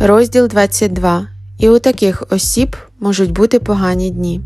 Розділ 22. І у таких осіб можуть бути погані дні.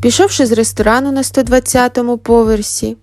Пішовши з ресторану на 120-му поверсі,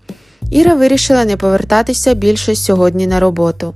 Іра вирішила не повертатися більше сьогодні на роботу.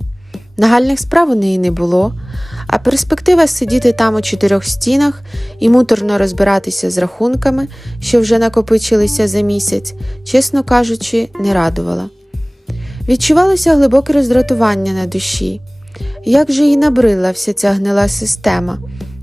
Нагальних справ у неї не було, а перспектива сидіти там у чотирьох стінах і муторно розбиратися з рахунками, що вже накопичилися за місяць, чесно кажучи, не радувала. Відчувалося глибоке роздратування на душі. Як же їй набрила вся ця гнила система,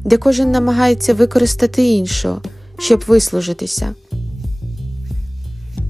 де кожен намагається використати іншого, щоб вислужитися.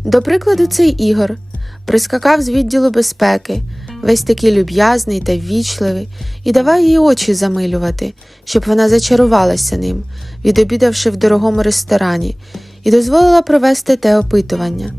До прикладу, цей Ігор прискакав з відділу безпеки, весь такий люб'язний та ввічливий, і давай їй очі замилювати, щоб вона зачарувалася ним, відобідавши в дорогому ресторані, і дозволила провести те опитування.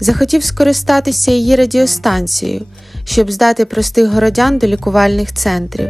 Захотів скористатися її радіостанцією, щоб здати простих городян до лікувальних центрів.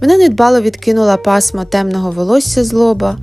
Вона недбало відкинула пасмо темного волосся з лоба.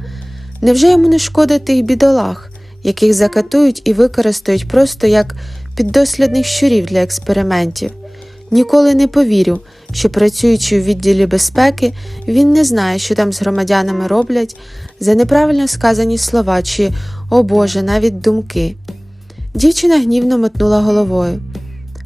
Невже йому не шкода тих бідолах, яких закатують і використають просто як піддослідних щурів для експериментів? Ніколи не повірю, що працюючи у відділі безпеки, він не знає, що там з громадянами роблять за неправильно сказані слова чи, о Боже, навіть думки. Дівчина гнівно мотнула головою.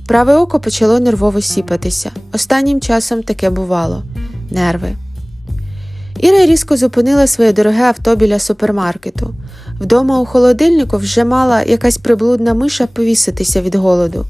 Праве око почало нервово сіпатися. Останнім часом таке бувало нерви. Іра різко зупинила своє дороге авто біля супермаркету. Вдома у холодильнику вже мала якась приблудна миша повіситися від голоду.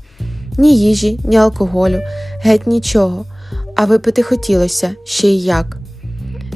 Ні їжі, ні алкоголю, геть нічого, а випити хотілося ще й як.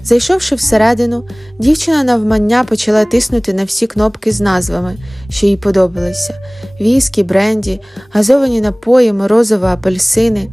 Зайшовши всередину, дівчина навмання почала тиснути на всі кнопки з назвами, що їй подобалися: віскі, бренді, газовані напої, морозові апельсини.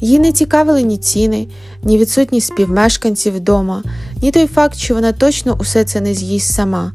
Її не цікавили ні ціни, ні відсутність співмешканців вдома, ні той факт, що вона точно усе це не з'їсть сама.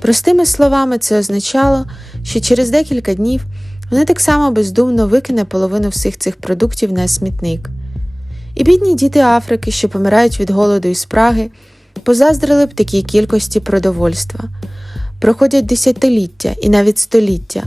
Простими словами, це означало, що через декілька днів вона так само бездумно викине половину всіх цих продуктів на смітник. І бідні діти Африки, що помирають від голоду і спраги, позаздрили б такій кількості продовольства. Проходять десятиліття і навіть століття,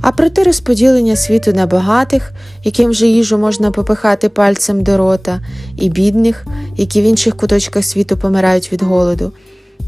а проте розподілення світу на багатих, яким вже їжу можна попихати пальцем до рота, і бідних, які в інших куточках світу помирають від голоду,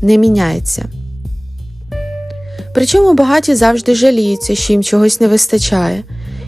не міняється. Причому багаті завжди жаліються, що їм чогось не вистачає,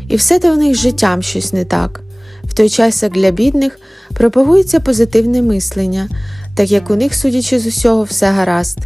і все те в них з життям щось не так. В той час, як для бідних, пропагується позитивне мислення, так як у них, судячи з усього, все гаразд.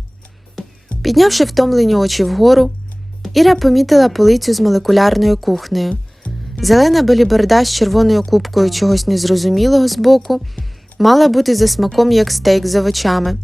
Піднявши втомлені очі вгору, Іра помітила полицю з молекулярною кухнею. Зелена беліберда з червоною кубкою чогось незрозумілого збоку мала бути за смаком як стейк з овочами.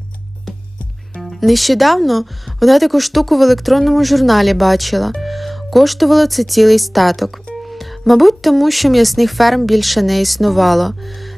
Нещодавно вона таку штуку в електронному журналі бачила, коштувало це цілий статок. Мабуть, тому що м'ясних ферм більше не існувало,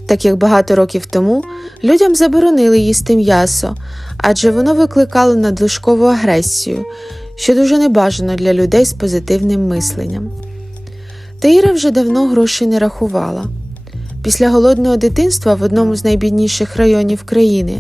так як багато років тому людям заборонили їсти м'ясо, адже воно викликало надлишкову агресію, що дуже небажано для людей з позитивним мисленням. Та Іра вже давно грошей не рахувала. Після голодного дитинства в одному з найбідніших районів країни,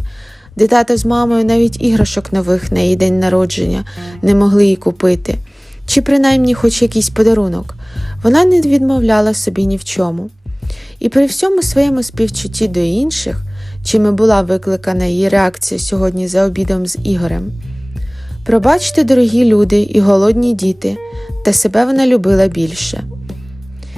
де тата з мамою навіть іграшок нових на її день народження не могли їй купити, чи принаймні хоч якийсь подарунок, вона не відмовляла собі ні в чому. І при всьому своєму співчутті до інших, чим і була викликана її реакція сьогодні за обідом з Ігорем. Пробачте, дорогі люди і голодні діти, та себе вона любила більше.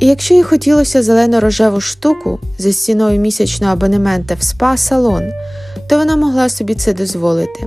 І якщо їй хотілося зелено-рожеву штуку за стіною місячного абонемента в спа-салон, то вона могла собі це дозволити.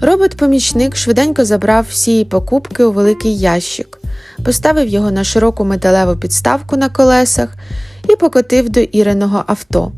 Робот-помічник швиденько забрав всі її покупки у великий ящик, поставив його на широку металеву підставку на колесах і покотив до Іриного авто.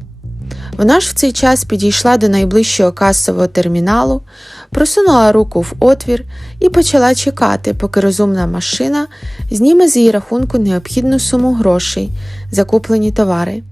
Вона ж в цей час підійшла до найближчого касового терміналу, просунула руку в отвір і почала чекати, поки розумна машина зніме з її рахунку необхідну суму грошей, закуплені товари.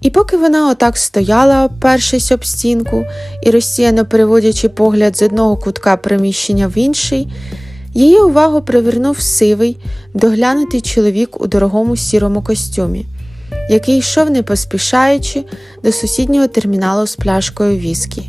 І поки вона отак стояла, опершись об стінку і розсіяно переводячи погляд з одного кутка приміщення в інший, її увагу привернув сивий, доглянутий чоловік у дорогому сірому костюмі, який йшов не поспішаючи до сусіднього терміналу з пляшкою віскі.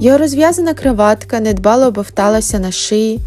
Його розв'язана краватка недбало обовталася на шиї,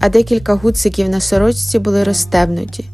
а декілька гуциків на сорочці були розстебнуті,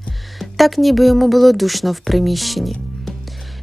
так ніби йому було душно в приміщенні.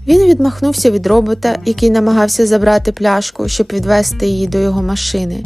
Він відмахнувся від робота, який намагався забрати пляшку, щоб відвести її до його машини.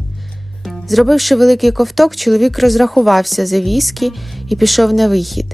Зробивши великий ковток, чоловік розрахувався за віскі і пішов на вихід.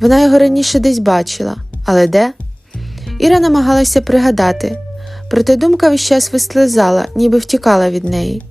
Вона його раніше десь бачила, але де? Іра намагалася пригадати, проте думка весь час вислизала, ніби втікала від неї.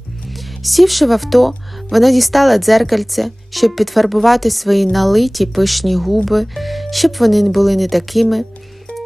Сівши в авто, вона дістала дзеркальце, щоб підфарбувати свої налиті пишні губи, щоб вони були не такими.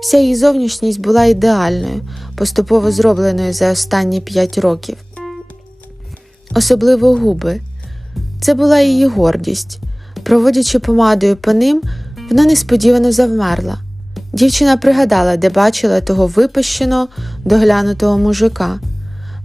Вся її зовнішність була ідеальною, поступово зробленою за останні п'ять років. Особливо губи. Це була її гордість. Проводячи помадою по ним, вона несподівано завмерла. Дівчина пригадала, де бачила того випащеного, доглянутого мужика.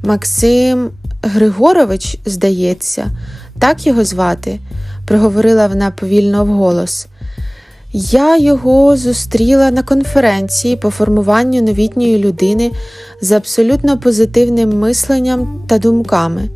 Максим Григорович, здається, так його звати, проговорила вона повільно вголос. Я його зустріла на конференції по формуванню новітньої людини з абсолютно позитивним мисленням та думками.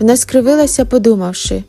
Вона скривилася, подумавши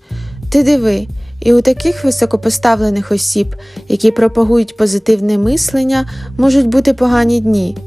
ти диви, і у таких високопоставлених осіб, які пропагують позитивне мислення, можуть бути погані дні.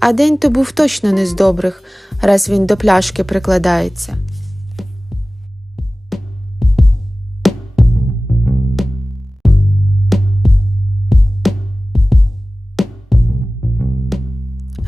А день то був точно не з добрих, раз він до пляшки прикладається.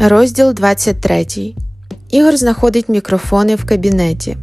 Розділ 23. Ігор знаходить мікрофони в кабінеті.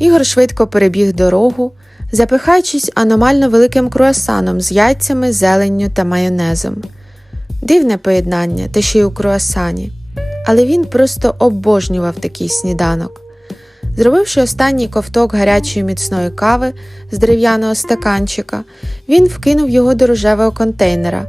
Ігор швидко перебіг дорогу, запихаючись аномально великим круасаном з яйцями, зеленню та майонезом. Дивне поєднання, та ще й у круасані. Але він просто обожнював такий сніданок. Зробивши останній ковток гарячої міцної кави з дерев'яного стаканчика, він вкинув його до рожевого контейнера,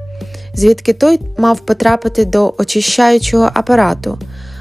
звідки той мав потрапити до очищаючого апарату,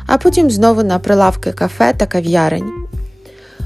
а потім знову на прилавки кафе та кав'ярень.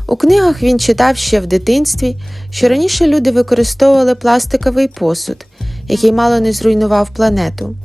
У книгах він читав ще в дитинстві, що раніше люди використовували пластиковий посуд, який мало не зруйнував планету.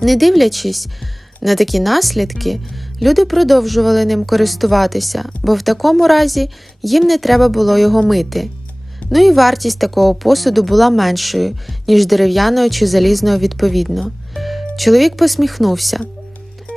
Не дивлячись на такі наслідки, люди продовжували ним користуватися, бо в такому разі їм не треба було його мити. Ну і вартість такого посуду була меншою, ніж дерев'яного чи залізного відповідно. Чоловік посміхнувся.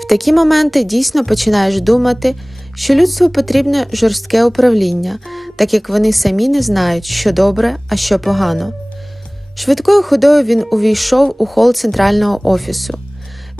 В такі моменти дійсно починаєш думати, що людству потрібне жорстке управління, так як вони самі не знають, що добре, а що погано. Швидкою ходою він увійшов у хол центрального офісу,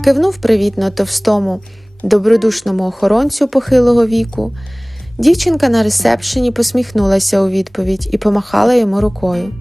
кивнув привітно товстому, добродушному охоронцю похилого віку. Дівчинка на ресепшені посміхнулася у відповідь і помахала йому рукою.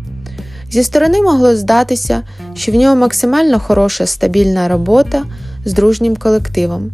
Зі сторони могло здатися, що в нього максимально хороша стабільна робота з дружнім колективом.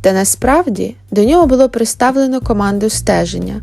Та насправді до нього було представлено команду стеження,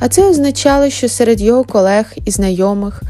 а це означало, що серед його колег і знайомих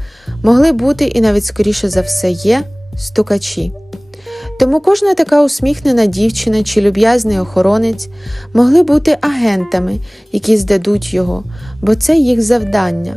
могли бути і навіть скоріше за все є стукачі. Тому кожна така усміхнена дівчина чи люб'язний охоронець могли бути агентами, які здадуть його, бо це їх завдання.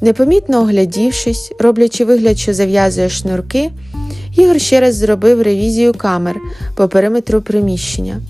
Непомітно оглядівшись, роблячи вигляд, що зав'язує шнурки, Ігор ще раз зробив ревізію камер по периметру приміщення.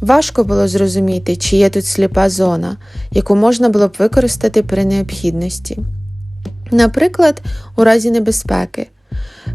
Важко було зрозуміти, чи є тут сліпа зона, яку можна було б використати при необхідності. Наприклад, у разі небезпеки.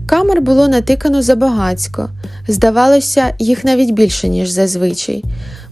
Камер було натикано забагацько, здавалося, їх навіть більше, ніж зазвичай.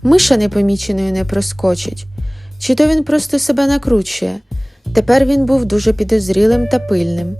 Миша непоміченою не проскочить. Чи то він просто себе накручує. Тепер він був дуже підозрілим та пильним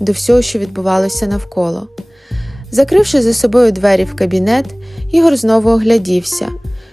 до всього, що відбувалося навколо. Закривши за собою двері в кабінет, Ігор знову оглядівся.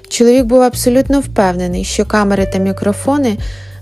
Чоловік був абсолютно впевнений, що камери та мікрофони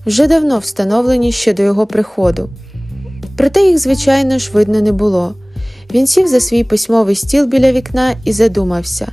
вже давно встановлені ще до його приходу. Проте їх, звичайно ж, видно не було. Він сів за свій письмовий стіл біля вікна і задумався,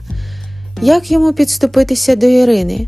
як йому підступитися до Ірини.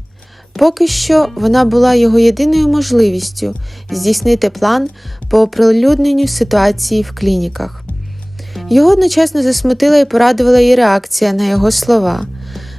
Поки що вона була його єдиною можливістю здійснити план по оприлюдненню ситуації в клініках. Його одночасно засмутила і порадувала її реакція на його слова.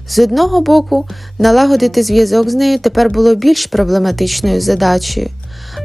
З одного боку, налагодити зв'язок з нею тепер було більш проблематичною задачею,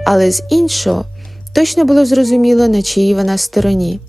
але з іншого точно було зрозуміло, на чиїй вона стороні.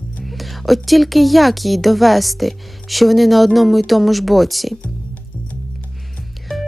От тільки як їй довести, що вони на одному і тому ж боці.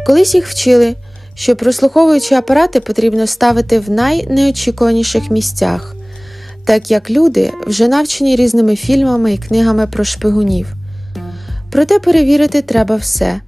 Колись їх вчили, що прослуховуючі апарати потрібно ставити в найнеочікуваніших місцях, так як люди вже навчені різними фільмами і книгами про шпигунів. Проте перевірити треба все.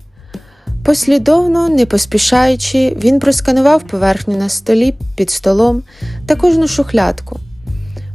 Послідовно, не поспішаючи, він просканував поверхню на столі під столом та кожну шухлядку.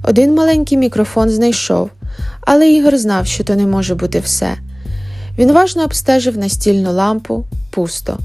Один маленький мікрофон знайшов, але Ігор знав, що то не може бути все. Він уважно обстежив настільну лампу пусто.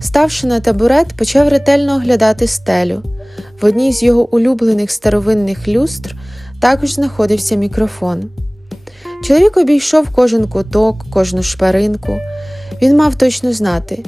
Ставши на табурет, почав ретельно оглядати стелю. В одній з його улюблених старовинних люстр також знаходився мікрофон. Чоловік обійшов кожен куток, кожну шпаринку. Він мав точно знати.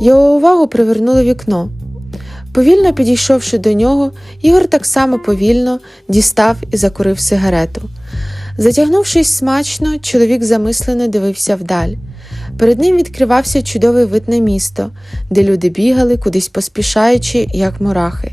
Його увагу привернуло вікно. Повільно підійшовши до нього, Ігор так само повільно дістав і закурив сигарету. Затягнувшись смачно, чоловік замислено дивився вдаль. Перед ним відкривався чудовий вид на місто, де люди бігали, кудись поспішаючи, як мурахи.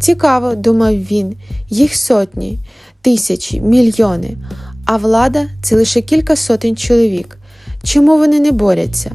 Цікаво, думав він, їх сотні, тисячі, мільйони, а влада це лише кілька сотень чоловік. Чому вони не борються?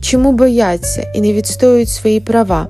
Чому бояться і не відстоюють свої права?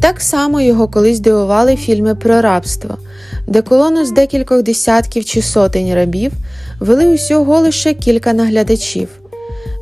Так само його колись дивували фільми про рабство, де колону з декількох десятків чи сотень рабів вели усього лише кілька наглядачів.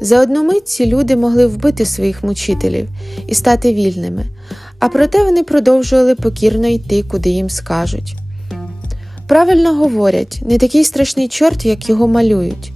За одну мить ці люди могли вбити своїх мучителів і стати вільними, а проте вони продовжували покірно йти, куди їм скажуть. Правильно говорять, не такий страшний чорт, як його малюють.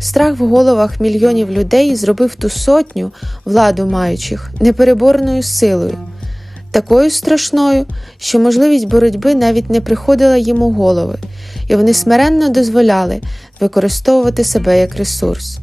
Страх в головах мільйонів людей зробив ту сотню владу маючих непереборною силою, такою страшною, що можливість боротьби навіть не приходила їм у голови, і вони смиренно дозволяли використовувати себе як ресурс.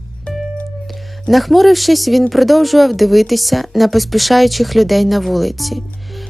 Нахмурившись, він продовжував дивитися на поспішаючих людей на вулиці.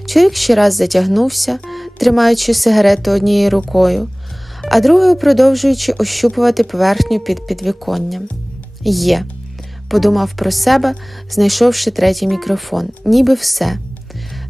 Чоловік ще раз затягнувся, тримаючи сигарету однією рукою, а другою продовжуючи ощупувати поверхню під підвіконням. Є, подумав про себе, знайшовши третій мікрофон, ніби все.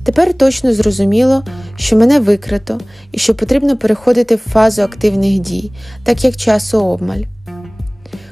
Тепер точно зрозуміло, що мене викрито і що потрібно переходити в фазу активних дій, так як часу обмаль.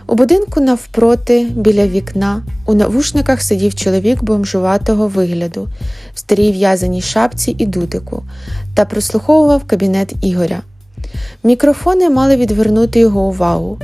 У будинку навпроти, біля вікна, у навушниках сидів чоловік бомжуватого вигляду, в старій в'язаній шапці і дутику, та прослуховував кабінет Ігоря. Мікрофони мали відвернути його увагу,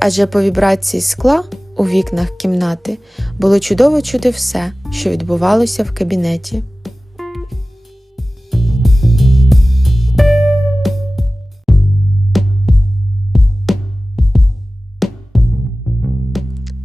адже по вібрації скла у вікнах кімнати було чудово чути все, що відбувалося в кабінеті.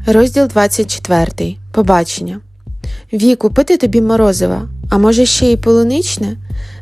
Розділ 24. Побачення. Ві, купити тобі морозива, а може ще й полуничне?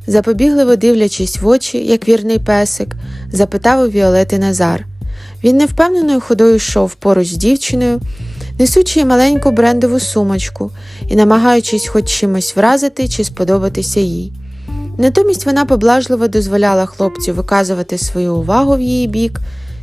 Запобігливо дивлячись в очі, як вірний песик, запитав у Віолети Назар. Він невпевненою ходою йшов поруч з дівчиною, несучи маленьку брендову сумочку і намагаючись хоч чимось вразити чи сподобатися їй. Натомість вона поблажливо дозволяла хлопцю виказувати свою увагу в її бік,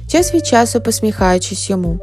час від часу посміхаючись йому.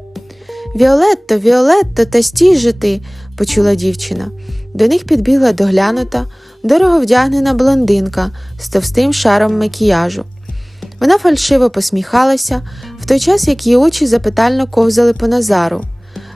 Віолетто, Віолетто, та стій же ти, почула дівчина. До них підбігла доглянута, дорого вдягнена блондинка з товстим шаром макіяжу. Вона фальшиво посміхалася, в той час як її очі запитально ковзали по Назару.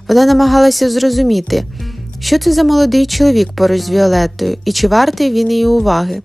Вона намагалася зрозуміти, що це за молодий чоловік поруч з Віолеттою і чи вартий він її уваги.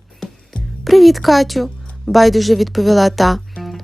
Привіт, Катю, байдуже відповіла та.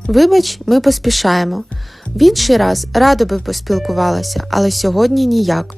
Вибач, ми поспішаємо. В інший раз радо би поспілкувалася, але сьогодні ніяк.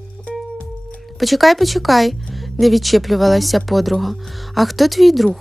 Почекай, почекай, не відчеплювалася подруга. А хто твій друг?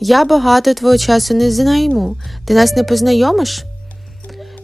Я багато твого часу не знайму. Ти нас не познайомиш?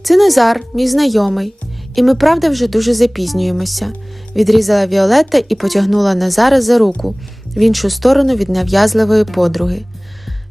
Це Назар, мій знайомий, і ми, правда, вже дуже запізнюємося, відрізала Віолетта і потягнула Назара за руку в іншу сторону від нав'язливої подруги.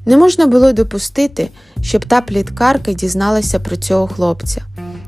Не можна було допустити, щоб та пліткарка дізналася про цього хлопця.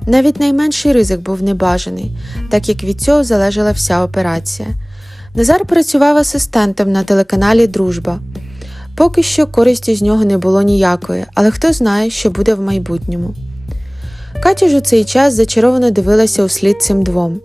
Навіть найменший ризик був небажаний, так як від цього залежала вся операція. Назар працював асистентом на телеканалі Дружба. Поки що користі з нього не було ніякої, але хто знає, що буде в майбутньому. Катя ж у цей час зачаровано дивилася у слід цим двом.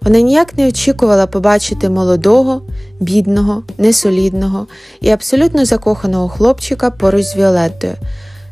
Вона ніяк не очікувала побачити молодого, бідного, несолідного і абсолютно закоханого хлопчика поруч з Віолеттою.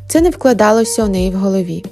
Це не вкладалося у неї в голові.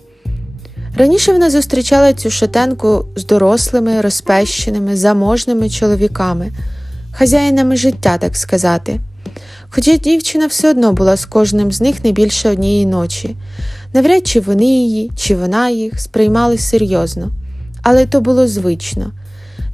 Раніше вона зустрічала цю шатенку з дорослими, розпещеними, заможними чоловіками, хазяїнами життя, так сказати. Хоча дівчина все одно була з кожним з них не більше однієї ночі, навряд чи вони її, чи вона їх сприймали серйозно. але то було звично.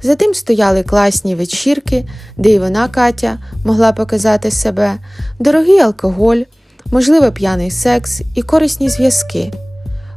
Затим стояли класні вечірки, де і вона, Катя, могла показати себе, дорогий алкоголь, можливо, п'яний секс і корисні зв'язки.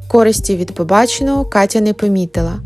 Користі від побаченого Катя не помітила,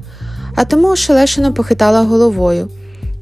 а тому ошелешено похитала головою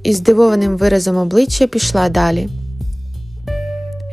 і здивованим виразом обличчя пішла далі.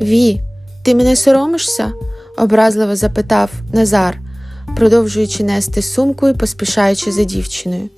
Ві, ти мене соромишся? образливо запитав Назар, продовжуючи нести сумку і поспішаючи за дівчиною.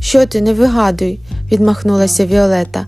Що ти, не вигадуй, відмахнулася Віолета.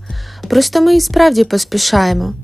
Просто ми і справді поспішаємо.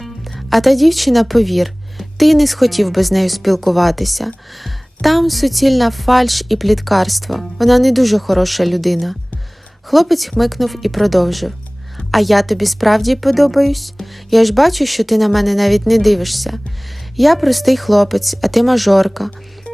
А та дівчина, повір, ти не схотів би з нею спілкуватися. Там суцільна фальш і пліткарство. Вона не дуже хороша людина. Хлопець хмикнув і продовжив. А я тобі справді подобаюсь? Я ж бачу, що ти на мене навіть не дивишся. Я простий хлопець, а ти мажорка.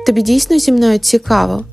Тобі дійсно зі мною цікаво.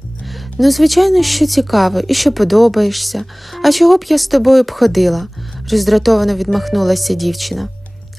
Ну, звичайно, що цікаво і що подобаєшся. А чого б я з тобою б ходила? роздратовано відмахнулася дівчина.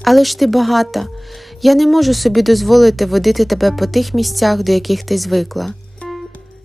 Але ж ти багата. Я не можу собі дозволити водити тебе по тих місцях, до яких ти звикла.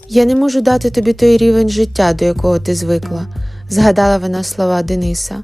Я не можу дати тобі той рівень життя, до якого ти звикла, згадала вона слова Дениса.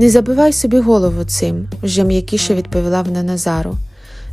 Не забивай собі голову цим, вже м'якіше відповіла вона Назару.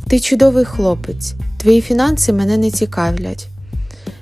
Ти чудовий хлопець, твої фінанси мене не цікавлять.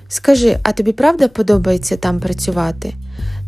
Скажи, а тобі правда подобається там працювати?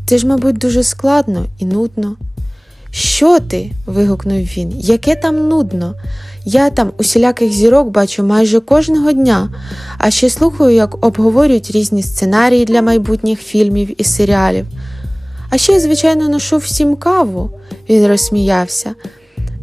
Це ж, мабуть, дуже складно і нудно. Що ти? вигукнув він. Яке там нудно? Я там усіляких зірок бачу майже кожного дня, а ще слухаю, як обговорюють різні сценарії для майбутніх фільмів і серіалів. А ще, звичайно, ношу всім каву, він розсміявся.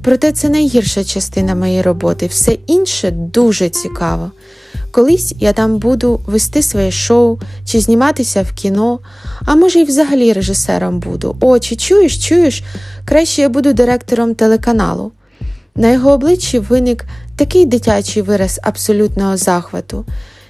Проте це найгірша частина моєї роботи, все інше дуже цікаво. Колись я там буду вести своє шоу чи зніматися в кіно, а може й взагалі режисером буду. О, чи чуєш, чуєш? Краще я буду директором телеканалу. На його обличчі виник такий дитячий вираз абсолютного захвату,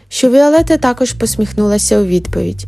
що Віолета також посміхнулася у відповідь.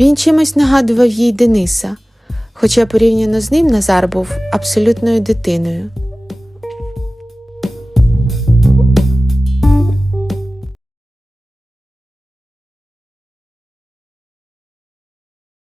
Він чимось нагадував їй Дениса, хоча порівняно з ним Назар був абсолютною дитиною.